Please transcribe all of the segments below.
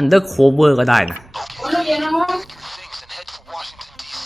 undercover ก็ได้นะ Things and head for Washington, D.C.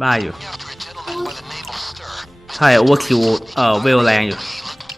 ได้อยู่ After a gentleman by the name of Stir. ใช่ overkill เอ่อเวลแรงอยู่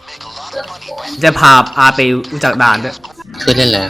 Make a lot of money. จะพาอาไปรู้จักด่านด้วย คือเล่นแหละ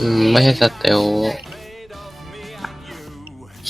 อืม ไม่ใช่สเตล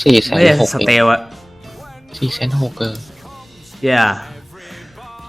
สี่แสนไม่ใช่หกสเตลอะสี่แสนหกเออ yeah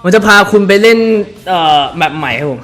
มันจะพาคุณไปเล่นเอ่อแบบใหม่ครับผม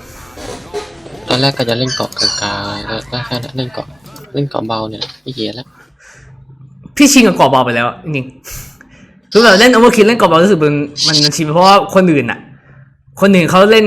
ตอนแรกก็จะเล่นเกาะกลางๆแล้วก็แค่เล่นเกาะเล่นเกาะเบาเนี่ยไม่เหี้ยแล้วพี่ชิงกับกรอบเบาไปแล้วอะจริงๆคือแบบเล่น overkill เล่นกรอบเบารู้สึกมันมันชินเพราะว่าคนอื่นอะคนอื่นเขาเล่น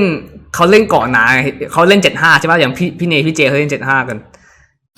เขาเล่นเกาะหนาเขาเล่นเจ็ดห้าใช่ป่ะอย่างพี่พี่เนยพี่เจเขาเล่นเจ็ดห้ากัน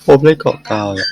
ผมเล่นเกาะกาวเนี่ย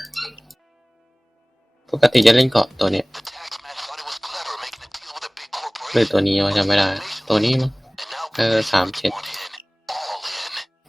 ปกติจะเล่นเกาะตัวเนี้ย The taxman thought it was clever making a deal with a big corporation. เลยตัวนี้ว่าจำไม่ได้ ตัวนี้มั้ง And now เออสามเจ็ด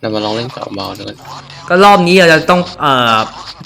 เรามาลองเล่นเกาะเบาดูกันก็รอบนี้เราจะต้องเอ่อ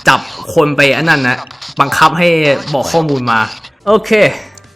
จับคนไปอันนั้นนะบังคับให้บอกข้อมูลมา โอเค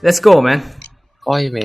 let's go man ก้อยแหม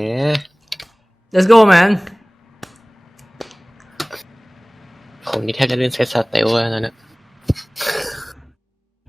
let's go man ผมนี่แทบจะเล่นเซตสเตลแล้วนะ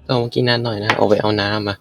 ก็เมื่อกี้นานหน่อยนะเอาไปเอาน้ำมา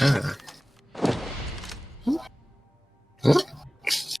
อ่า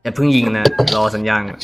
อย่าเพิ่งยิงนะ รอสัญญาณก่อน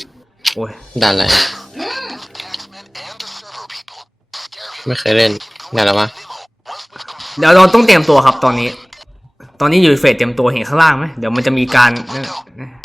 โอ้ยด่านอะไร Taxman and the server people scare him. ไม่เคยเล่นด่านอะไรวะเดี๋ยวเราต้องเตรียมตัวครับตอนนี้ ตอนนี้อยู่เฟสเตรียมตัวเห็นข้างล่างไหมเดี๋ยวมันจะมีการนั่น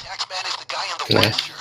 Taxman is the guy in the Nah. white shirt.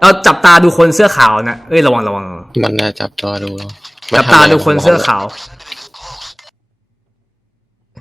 เราจับตาดูคนเสื้อขาวนะเอ้ยระวังระวังระวังมันน่าจับตัวดูไม่จับทำตาอะไรดูคนเสื้อขาว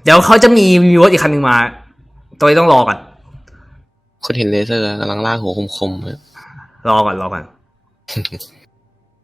เดี๋ยวเขาจะมีมีรถอีกคันหนึ่งมา ตัวนี้ต้องรอก่อนคุณเห็นเลเซอร์กำลังลากหัวคมๆอะ รอก่อนรอก่อน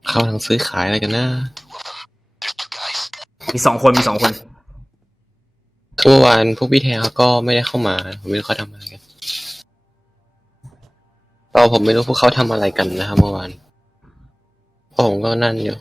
เขากำลังซื้อขายอะไรกันนะ There's two guys. มีสองคนมีสองคนคือเมื่อวานพวกพี่แทนเขาก็ไม่ได้เข้ามา ผมไม่รู้เขาทำอะไรกันก็ผมไม่รู้พวกเขาทำอะไรกันนะครับเมื่อวานเพราะผมก็นั่นอยู่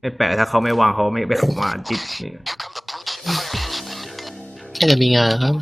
ไม่แปลกถ้าเขาไม่วางเขาไม่ไม่เข้ามาจิตนี่ Here come the blue chip fire henchmen. แค่จะมีงานครับ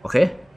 โอเคอืม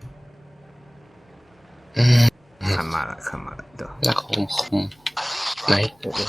ขันมาละขันมาละเดี๋ยวลากหัวคมๆไหนโอ้โห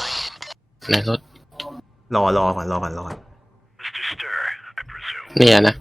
ไหนรถรอรอก่อนรอก่อนรอก่อน Mr. Stir, I presume. เนี่ยนะ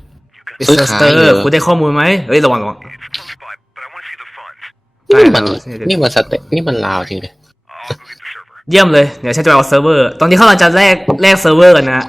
มิสซื้อเตอร์สขายเตอเหรร์อคุณได้ข้อมูลไหมเฮ้ยระวังระวัง It's close by, but I want to see the funds. นี่มันได้นี่มันสเตนี่มันลาวจริงเลย I'll go get the server. เยี่ยมเลย เดี๋ยวฉันจะไปเอาเซิร์ฟเวอร์ ตอนนี้เขากำลังจะแลกแลกเซิร์ฟเวอร์กันนะ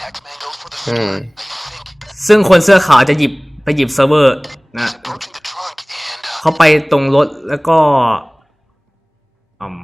Taxman goes for the อืมซึ่งคนเสื้อขาวจะหยิบไปหยิบเซิร์ฟเวอร์นะ เขาไปตรงรถแล้วก็อืม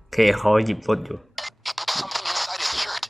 โอเคเขาหยิบรถอยู่ he put something inside his shirt.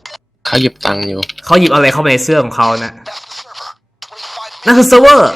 เขาหยิบตังค์อยู่ เขาหยิบอะไรเข้าไปในเสื้อของเขานะ That's the server. 25นั่นคือเซิร์ฟเวอร์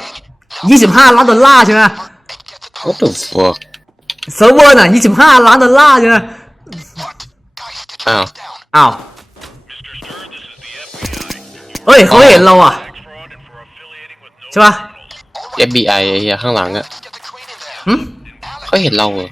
25ล้านดอลลาร์ใช่ไหม What the fuck เซิร์ฟเวอร์น่ะ25ล้านดอลลาร์ใช่ไหม guys, get อ้าว down. อ้าว Mr. Stir, this is the FBI. เฮ้ยเขาเห็นเราอะ Tax fraud and for affiliating with no ใช่ปะ criminals. FBI ไอ้เหี้ยข้างหลังอะ Get the crane in there. หึเขาเห็นเราเหรอ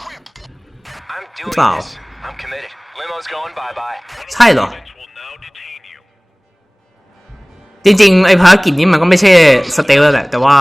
I'm doing Wow. this. I'm committed. Limo's going bye bye. ใช่เหรอ Agents will now detain you. จริงๆ ไอ้ภารกิจนี้มันก็ไม่ใช่สเตลแล้วแหละ แต่ว่า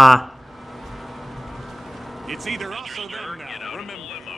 It's either us or them now. Remember. Limo.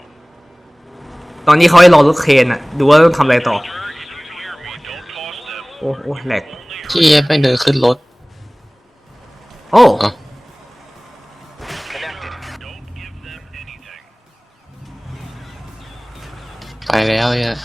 ตอนนี้เขาให้รอรถเคนอะดูว่าต้องทำอะไรต่อ Stir, if you hear me, don't toss them. โอ้โอ้แหลก ที่แม่งเดินขึ้นรถ โอ้อ๋อ Connected. ไปแล้วเนี่ย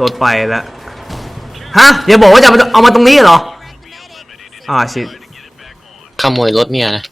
รถไปแล้วฮะอย่าบอกว่าจะเอามาเอามาตรงนี้เหรออ่าชิดขโมยรถเนี่ยนะ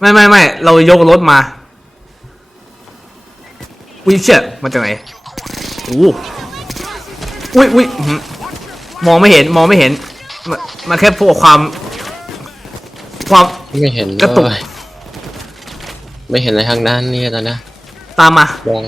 ไม่ไม่ไม่เรายกรถมาอุ้ยเชี่ยมาจากไหนอู้อุ้ยอุ้ยอื้อหือมองไม่เห็นมองไม่เห็นมันมันแค่พวกความ ความไม่เห็นกระตุกเลยไม่เห็นอะไรทางด้านนี่ตอนนะตามมามอง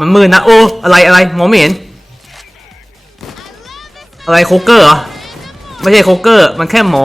มันมืดนะโอ้อะไรอะไรมองไม่เห็น อะไรโคเกอร์เหรอไม่ใช่โคเกอร์ มันแค่หมอ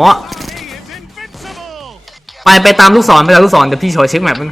ไปไปตามลูกศรไปตามลูกศรเดี๋ยวพี่โชว์เช็คแมปมัน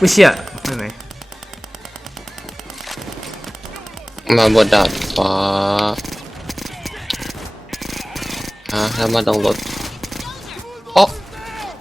วิเชียไม่ไหนมาบนดาดฟ้าอ่าแล้วมาตรงรถอ๋อ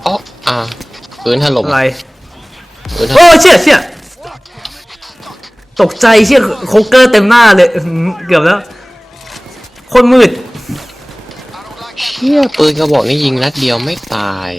อ๋ออ่าพื้นถล่มอะไรพื้นถโอ้ล่มเชี่ยเชี่ย ตกใจเชี่ยโคกเกอร์เต็มหน้าเลยอื้อหือเกือบแล้วโคนมืด เชี่ยปืนกระบอกนี้ยิงนัดเดียวไม่ตาย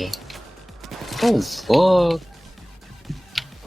โอ้โห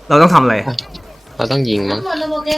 เราต้องทำอะไร เราต้องยิงมั้ง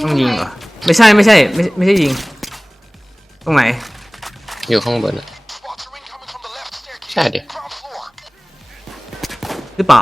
ต้องยิงเหรอ ไม่ใช่ไม่ใช่ ไม่ใช่ไม่ใช่ยิง ตรงไหน อยู่ข้างบนอะ Spots are incoming from the left staircase. ใช่ดิ Ground floor. หรือเปล่า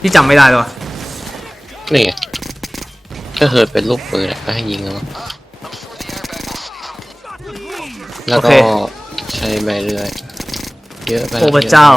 พี่จำไม่ได้แล้ววะนี่ไง ก็เคยเป็นลูกปืนอะก็ให้ยิงแล้วมั้ง I'm sure the airbag will save them. แล้วก็ใช้ใบเรื่อยเยอะไปโอ้พระเจ้า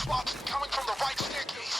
Spots incoming from the right staircase.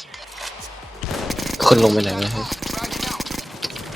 คนลงไปไหนแล้วครับ Dragging out.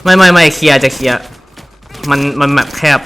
ไม่ไม่ไม่เคลียร์จะเคลียร์มันมันแบบแคบ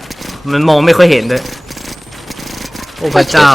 มันมองไม่ค่อยเห็นด้วย โอ้พระเจ้า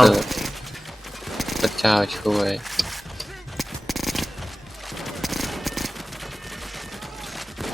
พระเจ้าช่วย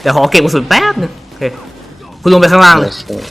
เดี๋ยวขอเก็บกระสุนแป๊บนึงโอเคคุณลงไปข้างล่างโดเลยเซอร์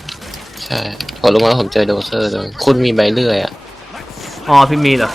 ใช่พอลงมาแล้วผมเจอโดเซอร์เลยคุณมีใบเลื่อยอะ อ๋อพี่มีเหรอ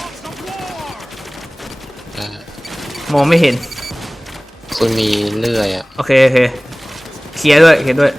อ่ามองไม่เห็น คุณมีเลื่อยอะ โอเคโอเคเคลียร์ด้วยเคลียร์ด้วย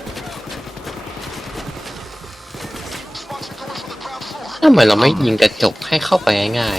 Spots are going from the ground floor. ทำไมเราไม่ยิงกระจกให้เข้าไปง่าย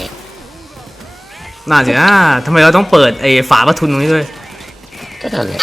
น่าสินะทำไมเราต้องเปิดไอ้ฝาประทุนตรงนี้ด้วยๆก็นั่นแหละ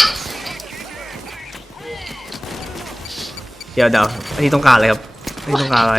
เดี๋ยวเดี๋ยวอันนี้ต้องการอะไรครับอันนี้ต้องการอะไร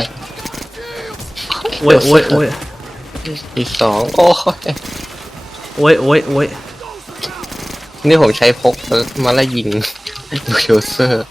โอ้ยโอ้ยโอ้ยอีกสองโอ้ยโอ้ยโอ้ยโอ้ยนี่ผมใช้พกมาไล่ยิงโดเซอร์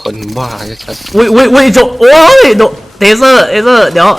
คนบ้าจะชัดอุ้ยอุ้ยอุ้ยโจโอ้ยโดเทเซอร์เทเซอร์ เดี๋ยว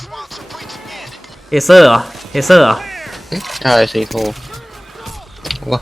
Spots are breaching in. เทเซอร์เหรอเทเซอร์เหรอใช่สิโทว้า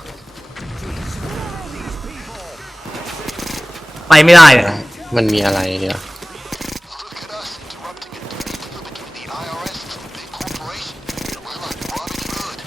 ไปไม่ได้เนี่ยมันมีอะไรเนี่ย Look at us interrupting a deal between the IRS and some big corporation. We're like Robin Hood.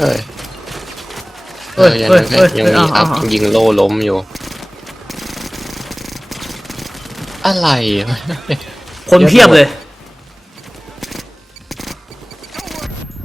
เอ้ยเฮ้ยยังเฮ้ยไม่เฮ้ยยังเฮ้ยมีเอาอัเอาพเอายิงโล่ล้มอยู่ อะไรวะคนเพียบเลย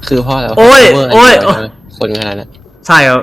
คือเพราะอะไรวะโอ้ยเวอร์โอ้ยะไรวะคนขนาดนั้นใช่ครับ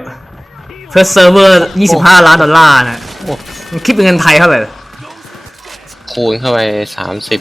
เพื่อเซิร์ฟเวอร์ 25 ล้านดอลลาร์นะ โอ้มันคิดเป็นเงินไทยเท่าไหร่คูณเข้าไปสามสิบ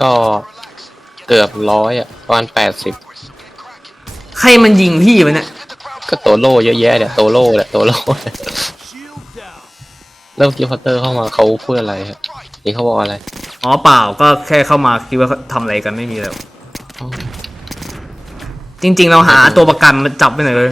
ก็เกือบร้อยอะประมาณแปดสิบใครมันยิงพี่วะเนี่ยก็โตโล่เยอะแยะเนี่ยโตโล่แหละโตโล่เนี่ยแล้วเมื่อกี้พอตเตอร์เข้ามาเขาพูดอะไรครับนี่เขาบอกอะไรอ๋อเปล่าก็แค่เข้ามาคิดว่าทำอะไรกันไม่มีแล้ว อ๋อจริง ๆ เราหาตัวประกันมาจับไปหน่อยเลย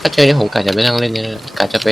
ถ้าเจอเนี่ยผมกะจะไปนั่งเล่นเนี่ยนะกะจะไป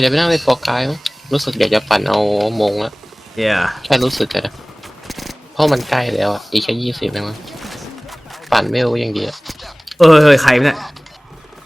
กะจะไปนั่งเล่นโปรไกด์มั้งรู้สึกอยากจะปั่นเอามงละเดี๋ยวแค่รู้สึกอะนะเพราะมันใกล้แล้วอะอีกแค่ยี่สิบเองมั้งปั่นไม่รู้ยังดีอะเออเฮ้ยใครวะเนี่ย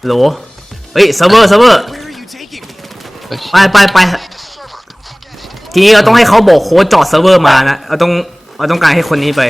โหลเฮ้ยเซิร์ฟเวอร์เซิร์ฟเวอร์เฮ้ยไปไปไปทีนี้เราต้องให้เขาบอกโค้ดจอดเซิร์ฟเวอร์มานะเราต้องเราต้องการให้คนนี้ไป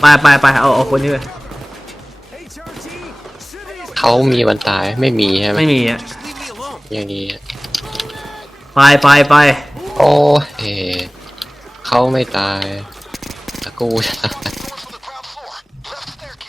ไปไปไปเอาเอาคนนี้ไปเขามีวันตายไม่มีใช่ไหมไม่มีอะ อย่างดีอะไปไปไปโอ้เอเขาไม่ตายแต่กูจะตาย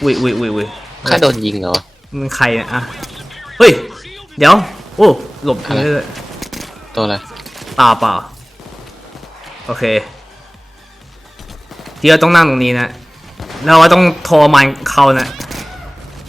อุ้ยอุ้ยอุ้ยอุ้ยข้าโดนยิงเหรอมันใครเนี่ยอะเฮ้ย เดี๋ยว โอ้หลบอะไรเลยตัวอะไรเปล่าเปล่าโอเคที่เราต้องนั่งตรงนี้นะแล้วเราต้องโทรมันเขานะ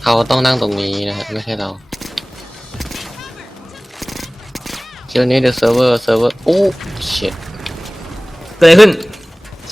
เขาต้องนั่งตรงนี้นะฮะไม่ใช่เรา เที่ยวนี้ the server server โอ้ shit เกิดอะไรขึ้น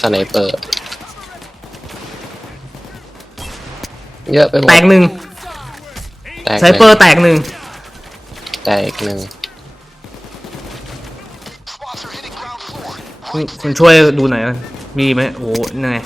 สไนเปอร์ เยอะไปหมดแตกหนึ่งแตกไซเปอร์แตกหนึ่งแตกหนึ่ง Spots are hitting ground floor. คุณคุณช่วยดูหน่อยนะมีไหมโอ้โหนั่นไง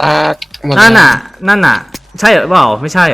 ตากหมดนั่นแล้วน่ะ นั่นน่ะ ใช่หรือเปล่า ไม่ใช่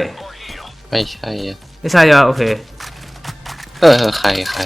ไม่ใช่อะไม่ใช่อะโอเค เออเออใครใคร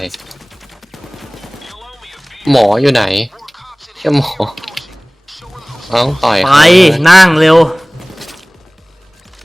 หมออยู่ไหนแค่หมอเอาต้องต่อยไป เขานะนั่งเร็ว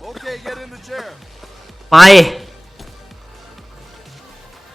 Okay, get in the chair. ไป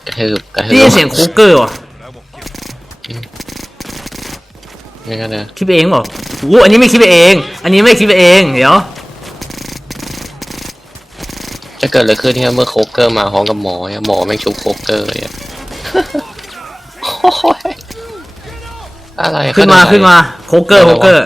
กระทืบกระทืได้ยินเสียงคุกเกอร์ว่ะนี่ก็นะ คิดไปเองเปล่าโอ้โหอันนี้ไม่คิดไปเอง อันนี้ไม่คิดไปเอง เดี๋ยว จะเกิดอะไรขึ้นเนี่ยเมื่อโคกเกอร์มาพร้อมกับหมอเนี่ยหมอแม่งชุบโคกเกอร์เลยอะโอ้ยอะไรขึ้นมาขึ้นมาโคเกอร์โคเกอร์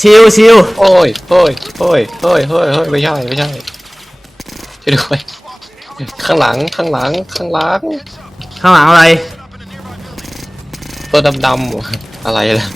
ชิวชิวโอ้ยโอ้ยโอ้ยโอ้ยโอ้ยโอ้ยไม่ใช่ไม่ใช่ช่วยด้วยข้างหลังข้างหลังข้างหลัง ข้างหลังอะไร ตัวดำๆอะไรล่ะ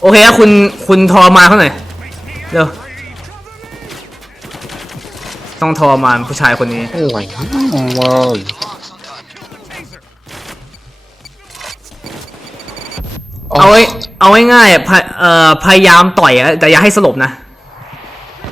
โอเคครับคุณคุณทรมานเขาหน่อยเดี๋ยวต้องทรมานผู้ชายคนนี้ อะไรมากเอาไว้เอาไว้ง่ายๆอะพยเอ่อพยายามต่อยอะแต่อย่าให้สลบนะ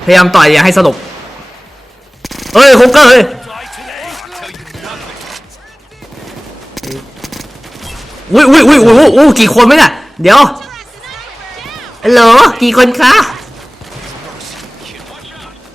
พยายามต่อยอย่าให้สลบเฮ้ยโคเกอร์เฮ้ยอุ้ยอุ้ยอุ้ยอุ้ยอุ้ยกี่คนไหมเนี่ยเดี๋ยว ฮัลโหลกี่คนคะ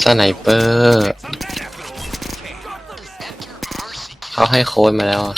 สไนเปอร์เขาให้โค้ดมาแล้วอะ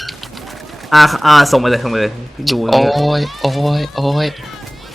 อ่าอ่าส่งมาเลยส่งมาเลยดูโอ้ยโอ้ยโอ้ย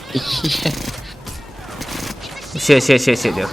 ไอ้เหี้ยเชียร์เชียร์เชียร์เชียร์เดี๋ยว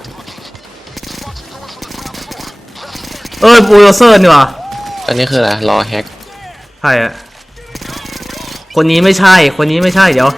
เอ้ยบูลโดเซอร์นี่หว่าอันนี้คืออะไรรอแฮกใช่อะคนนี้ไม่ใช่คนนี้ไม่ใช่เดี๋ยว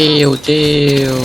จิวจิว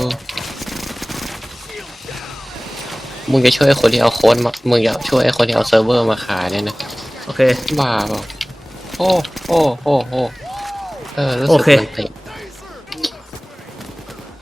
มึงจะช่วยคนที่เอาโค้ดมา มึงจะช่วยไอ้คนที่เอาเซิร์ฟเวอร์มาขายเนี่ยนะ โอเค บ้าเปล่าโอ้โอ้โอ้โอ้เออรู้สึกโอเค มันเตะ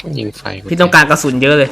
มันยิงไฟพี่ต้องการกระสุนเยอะเลย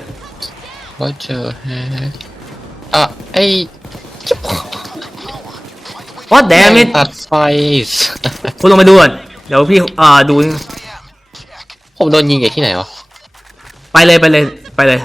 ว่าเจอแฮกอะไอ้ว่าแดมิดตัดไฟ คุณลงมาดูก่อนเดี๋ยวพี่อ่าดู ผมโดนยิงจากที่ไหนวะ ไปเลยไปเลยไปเลย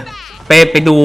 ไปไปดู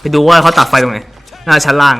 ไปดูว่าเขาตัดไฟตรงไหนหน้าชั้นล่าง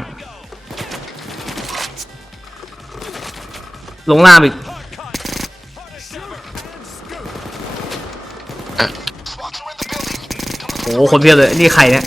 ลงล่างอีกโอ้โหคนเพียบเลยนี่ใครเนี่ย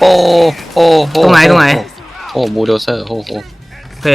โอ้โอ้โอ้ตรงไหนตรงไหน โอ้บูลโดเซอร์โอ้โหโอเค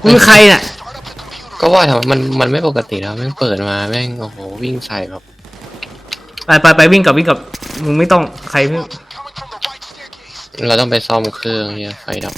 คุณเป็นใครเนี่ย ก็ว่าทำไมมันมันไม่ปกติแล้วแม่งเปิดมาแม่งโอ้โหวิ่งใส่แบบไปไปไปวิ่งกลับวิ่งกลับมึงไม่ต้องใครไม่เราต้องไปซ่อมเครื่องเนี่ยไฟดับ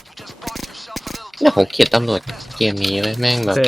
เนี่ยผมเกลียดตำรวจเกมนี้ไว้ยแม่งโอแบบเค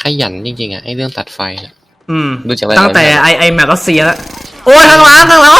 ขยันจริงๆอะไอเรื่องตัดไฟน่ะอืมดูจากอะไรตั้งแต่มาเนี่ยไอไอแม็กก็เสียแล้วโอ้ยข้างหลังข้างหลัง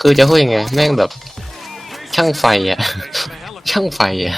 คือจะพูดยังไง แม่งแบบช่างไฟอะ ช่างไฟอะ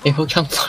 ไอพวกช่างไฟ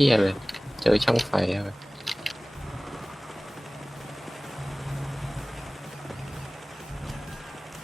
ที่ยเลย เจอช่างไฟอะ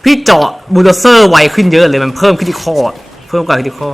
พี่เจาะบูลโดเซอร์ไวขึ้นเยอะเลยมันเพิ่มคริติคอลเพิ่มกว่าคริติคอล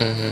อือฮึ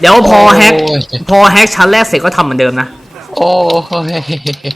เดี๋ยวพอแฮกโอ้ยพอแฮกชั้นแรกเสร็จก็ทำเหมือนเดิมนะ โอ้ย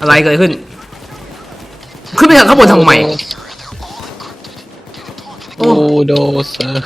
อะไรเกิดขึ้น ขึ้นไปข้างบนทำไมโอ้บูล โดเซอร์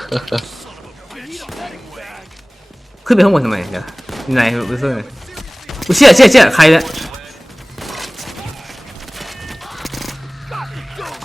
ขึ้นไปข้างบนทำไมเดี๋ยวอยู่ไหนบูลโดเซอร์กูเชื่อเชื่อเชื่อใครเนี่ย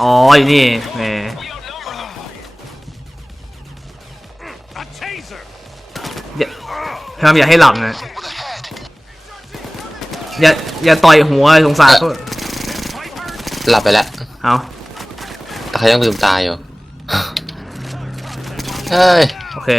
อ๋ออยู่นี่แหม A taser! อย่าพยายามอย่าให้หลับนะ อย่าอย่าต่อยหัวสงสารเขาหลับไปแล้ว เอาแต่เขายังลืมตาอยู่ เฮ้ย โอเค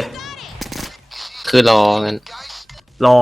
คือรองั้นรอ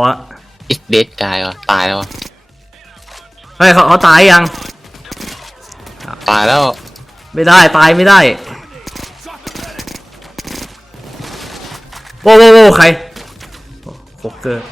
อิสเดดกายวะตายแล้ววะเฮ้ยเขาเขาตายยัง ตายแล้วไม่ได้ตายไม่ได้ โว้วโว้วโว้วใครโอ้โคกเกอร์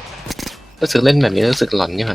รู้สึกเล่นแบบนี้รู้สึกหลอนยังไง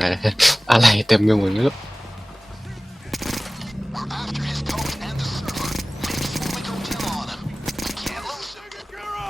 อะไรเต็มไปหมดไม่รู้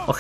I'm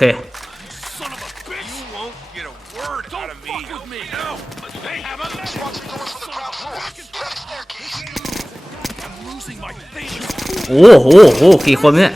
losing my faith. โอ้โหโอ้โหกี่คนเนี่ย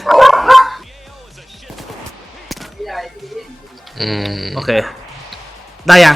อืมโอเค ได้ยัง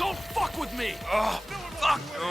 Don't fuck with me. Oh, fuck no.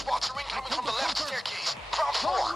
Spots are incoming from the left staircase. Ground floor.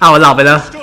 เอาหลับไปแล้วสา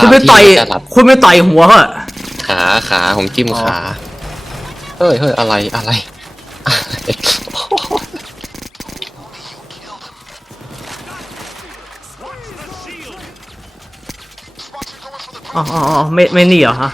คุมณไปทีต่อย จะหลับคุณไปต่อยหัวเขาอะขาขาผมจิ้มอ๋อขาเฮ้ยเฮ้ยอะไรอะไรอะไรโอ้โห Spots are going for the อ๋ออ๋ออ๋อไม่ไม่นี่เหรอฮะ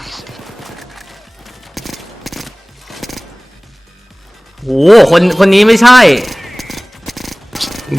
โอ้โหคนคนนี้ไม่ใช่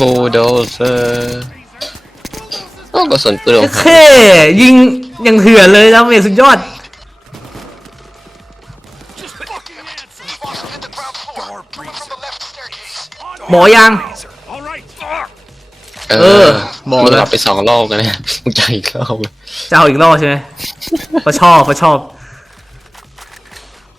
บูลโดเซอร์โอ้กระสุนปืนผมหายเท่ยิงอย่างเถื่อนเลยแล้วเมสุดยอด spots are hit the ground floor. Coming from the left staircase. หมอยัง All right, fuck. เอเอออบอกมึงเลยหลับไปสองรอบกันเนี่ยมึงใจอีกรอบเลยจะเอาอีกรอบใช่ไหมเขาชอบเขาชอบ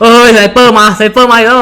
เอ้ยไซเปอร์มาไซเปอร์มาอีกแล้ว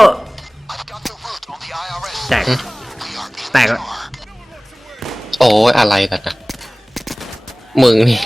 I've got the route on the IRS. แตก We are in แตกแล้ว โอ้ยอะไรกันนะมึงนี่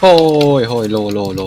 โอ้ยโอ้ยโลโลโล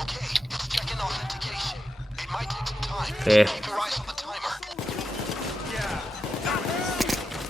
Okay, it's checking authentication. It might take some time. โอเค Keep your eyes on the timer.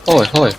โอ้ยโอ้ย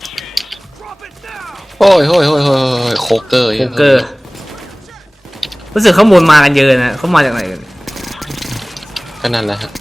Drop it now. โอ้ยโอ้ยโอ้ยโอ้ยโอ้ยโคเกอร์โป๊กเกอร์รู้สึกข้างบนมากันเยอะนะเขามาจากไหนกันก็นั่นแหละฮะ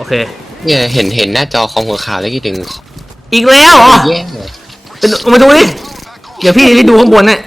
โอเค เนี่ยเห็นเห็นหน้าจอคอมหัวขาวแล้วคิดถึงอีกแล้วเหรอแย่เลยเป็นมาดูดิเดี๋ยวพี่พี่ดูข้างบนเนี่ย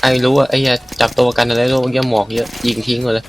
ไอรู้ว่าไอ้ยาจับตัวประกันอะไรรู้เมื่อกี้หมอกเยอะยิงทิ้งหมดเลย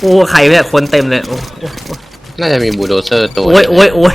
โอ้ใครเนี่ยคนเต็มเลยโอ้โอ้น่าจะมีบูลโดเซอร์ตัวโอ้ยโอ้ยโอ้ย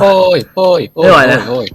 โอ้ยโอ้ยโอ้ไม่ยไหวแล้ว โอ้ย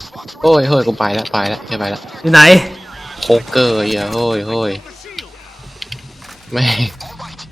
โอ้ยโอ้ยกูไปแล้วไปแล้วจะไปแล้วอยู่ไหนโคเกอร์ไอ้เหี้ยโอ้ยโอ้ย ไม่ง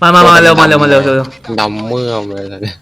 มามามาเร็วมาเร็วมาเร็วเร็วดำเมื่อมเลยตอนนี้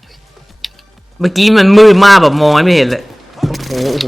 เมื่อกี้มันมืดมากแบบมองไม่เห็นเลยโอ้โหโอ้โห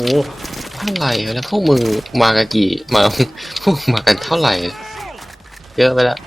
อะไรวะเนะพวกมึงมากันกี่มาพวกมากันเท่าไหร่ เยอะไปแล้ว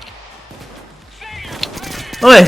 เฮ้ย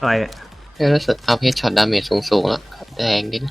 อะไรเนี่ยเนี่ยรู้สึกอัพเฮดช็อตดาเมจสูงๆแล้วแดงดิน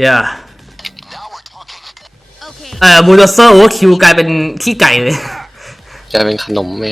อย่า Now we're talking. Okay. เอ่อบูลโดเซอร์โอ้คิวกลายเป็นขี้ไก่เลยจะเป็นขนมไหม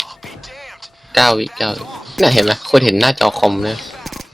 I'll be damned. เก้าวิเก้าวิน่าเห็นไหมคนเห็นหน้าจอคอมเนี่ย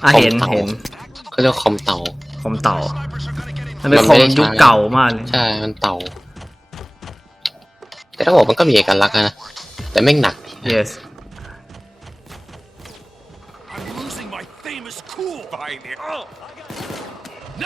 อะเห็นคอมเต่าเห็นเขาเรียกว่าคอมเต่า คอมเต่า มันเป็นคอมยุคเก่ามากเลย ใช่ มันเต่า แต่ถ้าบอกมันก็มีเอกลักษณ์นะ แต่แม่งหนัก yes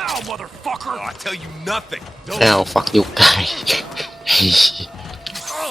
Now, motherfucker. I tell you nothing. No, แอลฟักยุกไก่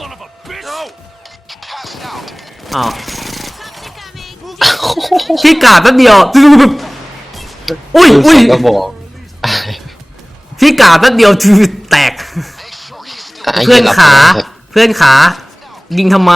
son of a bitch. No. Passed out. อ้าว Toxic coming. พี่กาดแป๊บเดียวอุ้ยอุ้ยก็บอกพี่กาดแป๊บเดียวทือแตก เพื่อนขา เพื่อนขา ยิงทำไม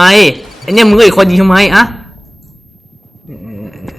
ไอเนี่ยมึงก็อีกคนยิงทำไมอะ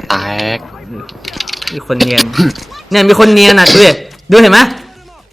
แตกมีคนเนียน เนี่ยมีคนเนียนอะดูดิดูเห็นไหม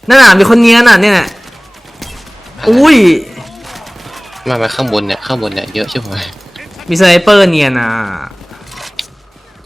นั่นน่ะมีคนเนียนอะเนี่ยน่ะอุ้ยมามาข้างบนเนี่ยข้างบนเนี่ยเยอะใช่ไหมมีสไนเปอร์เนียนอะ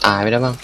ตายไปแล้วบ้าง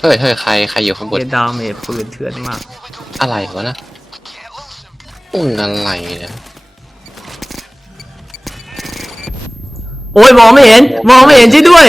เฮ้ยเฮ้ยใครใครอยู่ข้างบนเดดาวเมจปืนเถื่อนมาก อะไรวะนะอุ้งอะไรเนี่ยโอ้ยมองไม่เห็นมองไม่เห็นช่วยด้วย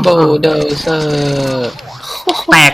เอาบูเอาเดเซอร์แตก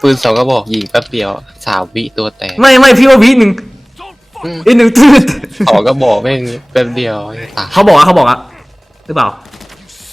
ปืนสองกระบอกยิงแป๊บเดียวสามวิตัวแตกไม่ไม่พี่ว่าพี่หนึ่ง Don't fuck อีกหนึ่งตืดสองกระบอกแม่งแป๊บเดียวตายเขาบอกอะเขาบอกอะหรือเปล่า you,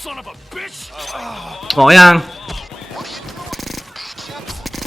son of a bitch. บอกยัง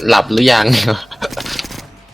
หลับหรือยังเนี่ย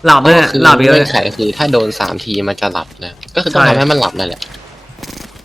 หลับเลยเนี่ยคือหลับอีกแล้วเงื่เนี่อยนไขคือถ้าโดนสามทีมันจะหลับนะก็คือต้องใช่ทำให้มันหลับนั่นแหละ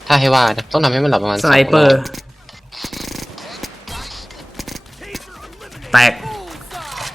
ถ้าให้ว่านะต้องทำให้มันหลับประมาณสไนเปอร์ แตก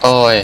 โอ้ย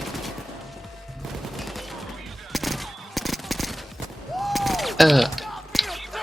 เออ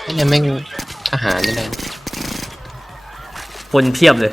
ไอ้เนี่ยแม่งทหารนี่แหละคนเพียบเลย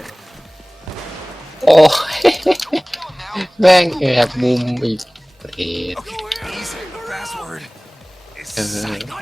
โอ้ย แม่งแอบมุมอีกเอ็ด Okay, easy. Password is Uh. sniper.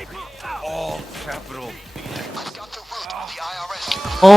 All capital. I've got the route on the IRS. อ๋อ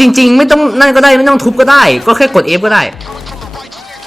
จริง ๆ ไม่ต้องนั่นก็ได้ไม่ต้องทุบก็ได้ ก็แค่กด F ก็ได้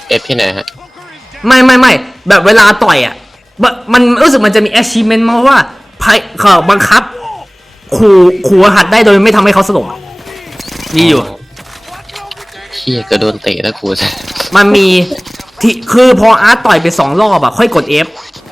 เอฟที่ไหนฮะ ไม่ไม่ไม่แบบเวลาต่อยอะแบบมันรู้สึกมันจะมี achievement มาว่าไพ่เขาบังคับขู่ขู่หัดได้โดยไม่ทำให้เขาสลบอะมีอยู่ เฮียก็โดนเตะแล้วกูจะมันมีที่คือพออาร์ตต่อยไปสองรอบอะค่อยกด F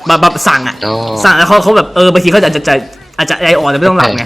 แบบแบบสั่งอะอ๋อสั่งแล้วเขาเขาแบบเออบางทีเขาจะจะจะอาจจะใจอ่อนแต่ไม่ต้องหลับไง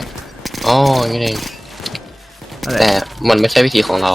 อ๋ออย่างนี้เองนั่นแหละแต่มันไม่ใช่วิธีของเรา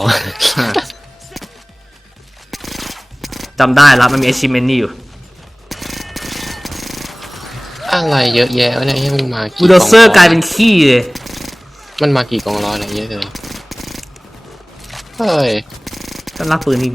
จำได้แล้วมันมี achievement นี่อยู่อะไรเยอะแยะวะเนี่ยให้มันมาบูกี่โดเซอร์งกลายเป็นขี้เลยมันมากี่กองร้อยอะไรเยอะเลยเฮ้ยก็รักปืนนี่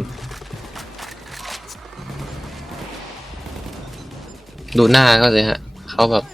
ดูหน้าเขาเลยฮะเขาแบบ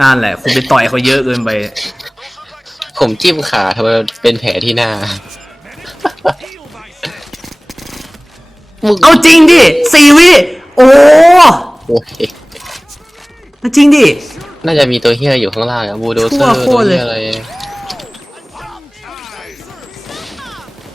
นั่นแหละ คุณไปต่อยเขาเยอะเกินไป ผมจิ้มขาทำไมมันเป็นแผลที่หน้า มึงเอาจริงดิสี่วิโอ้โอ้ยจริงดิ น่าจะมีตัวเฮียอยู่ข้างล่างอะบูโดเซอทั่วร์โคตัวตรเลย เฮียอะไร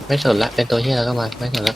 ไม่สนละ เป็นตัวเฮียแล้วก็มา ไม่สนละ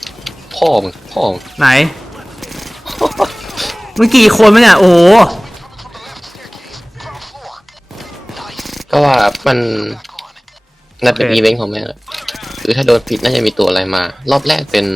พ่อมึง พ่อมึง ไหน เมื่อกี่คนไหมเนี่ยโอ้โหก็ว่ามันน่าเป็นอีเวนต์ของแม่งแหละคือถ้าโดนผิดน่าจะมีตัวอะไรมา รอบแรกเป็น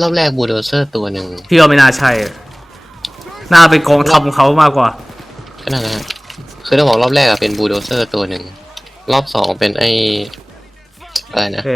รอบแรกบูโดเซอร์ตัวหนึ่งพี่ว่าไม่น่าใช่ น่าเป็นกองทัพของเขามากกว่า ก็นั่นแหละฮะคือต้องบอกรอบแรกอะเป็นบูโดเซอร์ตัวหนึ่ง รอบสองเป็นไออะไรนะโอเค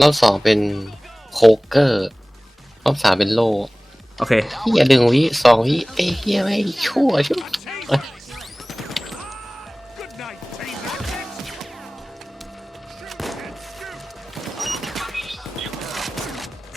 รอบสองเป็นโคเกอร์ รอบสามเป็นโลโอเค เฮียดึงวิสองวิไอ้เฮียไม่งชั่วชั่ว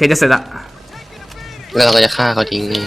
เคจะเสร็จละแล้วเราก็จะฆ่าเขาทิ้งนี่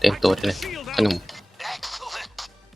เต็มตัวเลยขนม Excellent.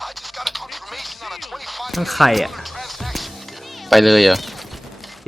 I just got a confirmation on a 25นั่นใครอะ transaction. ไปเลยเหรอ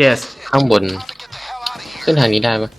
yes ข้างบน Get the hell out of here. ขึ้นทางนี้ได้ปะ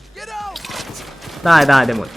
ได้ได้ได้หมด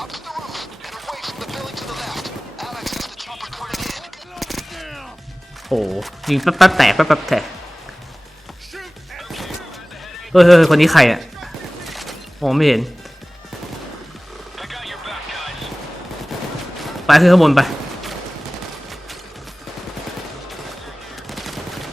Up to the roof and away from the building to the left. Alex has the chopper corded in. โอ้โหยิงแป๊บแป๊บแตกแป๊บแป๊บแตกเฮ้ยเฮ้ยเฮ้ยคนนี้ใครอะ มองไม่เห็น ไปขึ้นข้างบนไป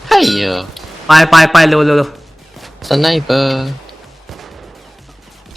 ใช่เหรอไปไปไปเร็วเร็วเร็วสไนเปอร์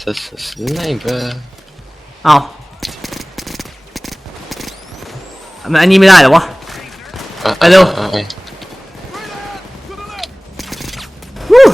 สสสไนเปอร์เอามันอันนี้ไม่ได้เหรอวะอะไปเร็วอะอะวู้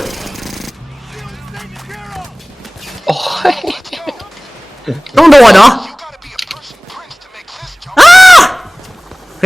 ต้องโดดเหรอ You gotta be a Persian prince to make this jump. อ้าโอเค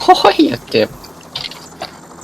โอ้ยอยากเจ็บ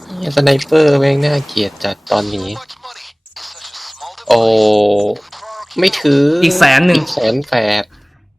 เหี้ยสไนเปอร์แม่งน่าเกลียดจัดตอนนี้ Much money. It's such a small โอ้ device. ไม่ถืออีอีกแสนหนึ่งแสนแปด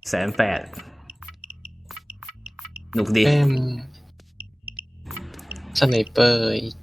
แสนแปดหนุกดี แม่มสไนเปอร์อีก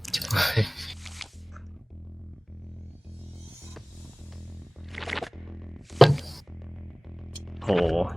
โห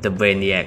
The Brainiac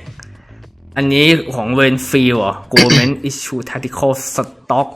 อันนี้ของ v e n f i e l อะ Government Issue Tactical Stock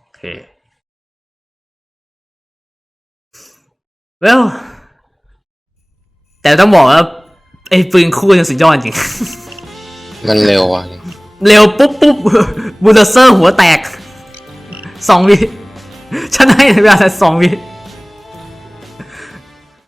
โอเค well แต่ต้องบอกว่าไอ้ปืนคู่ยังสุดยอดจริง มันเร็วอะ เร็วปุ๊บปุ๊บบูลเดอร์เซอร์หัวแตกสองวิฉันให้เวลาแค่สองวิ